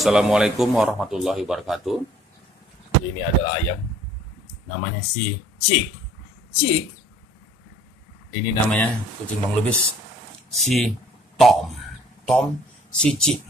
Assalamualaikum warahmatullahi wabarakatuh. Ini adalah ayam. Namanya si Cik. Cik. Ini namanya kucing Bang Lubis. Si Tom. Tom si Cik.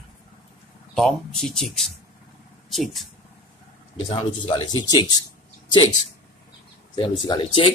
Tom si Cik. Cik. Dia sangat lucu sekali. Si Cik. Cik. Saya lucu sekali. Cik.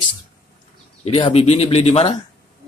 Jadi Habibi ini beli di mana?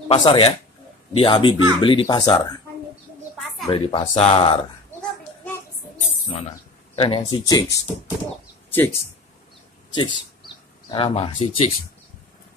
Pasar ya? Di Habibi beli di pasar. di pasar. Beli di pasar. Mana? Kan ya si Chicks. Chicks. Chicks. Nama si Chicks.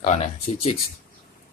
Kan ya si Chicks.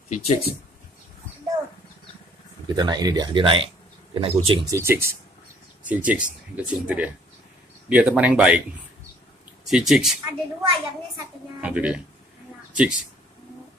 Si Chicks. Kita naik ini dia, dia naik. Dia naik kucing, si Chicks. Si Chicks, kucing itu dia. Dia teman yang baik. Si Chicks. ada dua ayamnya satunya. Itu dia. Chicks.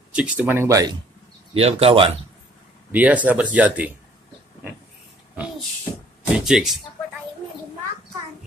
Chicks teman yang baik. Dia kawan. Dia sahabat sejati. Ih, Si Chicks.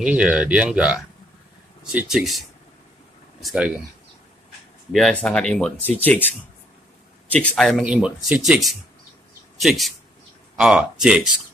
Iya, dia enggak. Si Chicks. Sekali lagi. Dia sangat imut. Si Chicks. Chicks ayam yang imut. Si Chicks. Chicks. Oh, Chicks.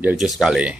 Dia lucu sekali.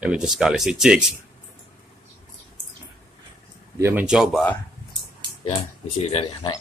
Dia lucu sekali. Si Chicks. Dia mencoba. Ya, di sini dia naik.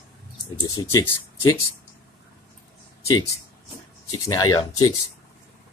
Lucu si Chicks. Chicks. Chicks. Chicks ini ayam. Chicks.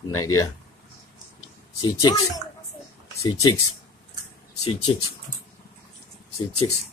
Naik dia. Si Chicks. Si Chicks. Si Chicks. Si Chicks.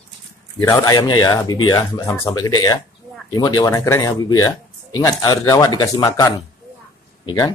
Dirawat ayamnya ya, Bibi ya, sampai, sampai gede ya. Iya, Imut dia warna keren ya, Bibi ya. Ingat, harus dirawat, dikasih makan. iya. Iya kan?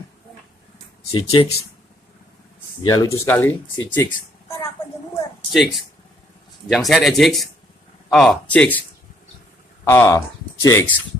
Si Chicks. Dia lucu sekali, si Chicks. Chicks. Yang sehat ya, Chicks. Oh, Chicks. Oh, Chicks.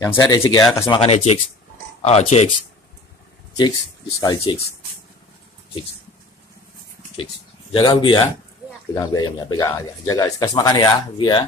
Yang sehat ya, Chicks ya. Kasih makan ya, Chicks. Oh, Chicks. Chicks. Sekali, Chicks. Chicks. Chicks. Jaga Bibi ya. Iya. Pegang Bibi ayamnya, pegang aja. Jaga, kasih makan ya, Bibi ya.